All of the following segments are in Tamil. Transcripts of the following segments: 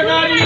நாயகனாரி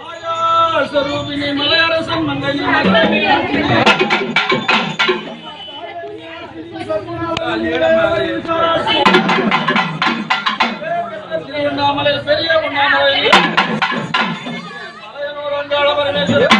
ஆயாசரூபிணி மலையரசன் மங்கலி திருவண்ணாமலை பெரிய உண்ணாமலை மலையனூர் அங்காள பரமேஸ்வரன்.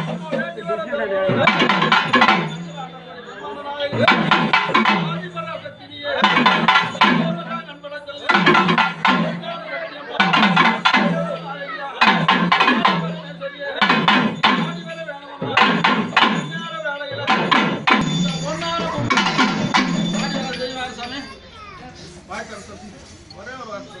ஒரே ஒரு வார்த்தை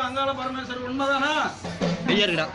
அங்காள பரமேஸ்வரர் உண்மைதானா?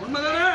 உண்மைதானே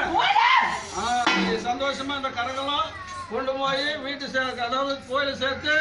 ஆ, நீ சந்தோஷமா இந்த கரகெல்லாம் கொண்டு போய் வீட்டு சே அதாவது கோயில சேர்த்து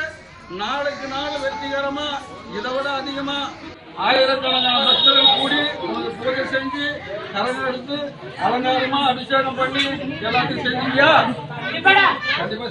நாளுக்கு நாள் வெற்றிகரமா இதை விட அதிகமா ஆயிரக்கணக்கான பக்தர்கள் கூடி உங்களுக்கு பூஜை செஞ்சு கரகம் எடுத்து அலங்காரமா அபிஷேகம் பண்ணி எல்லாத்தையும் செஞ்சீங்க بڑا کديما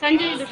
سان گلا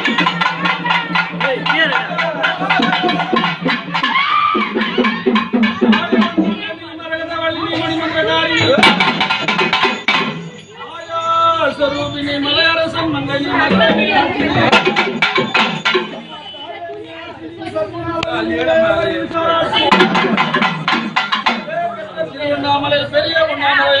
பெரிய உண்ணாமலை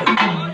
Thank you.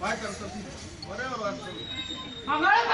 ஒரே ஒரு வார்த்தை சொல்லு.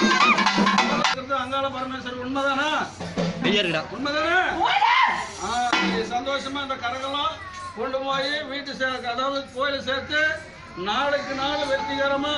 இருக்கிறது அங்காள பரமேஸ்வரர் உண்மைதானா உண்மைதானே ஆ, நீ சந்தோஷமா இந்த கரகெல்லாம் கொண்டு போய் வீட்டு சே அதாவது கோயில சேர்த்து நாளுக்கு நாள் வெற்றிகரமா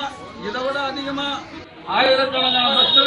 இதை விட அதிகமா ஆயிரக்கணக்கான பக்தர்கள்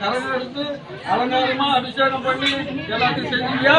கரகம் எடுத்து அலங்காரமா அபிஷேகம் பண்ணி எல்லாத்தையும் செஞ்சீங்களா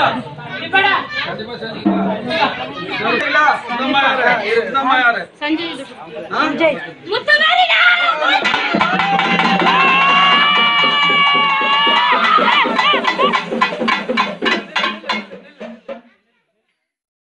கண்டிப்பா செஞ்சீங்களா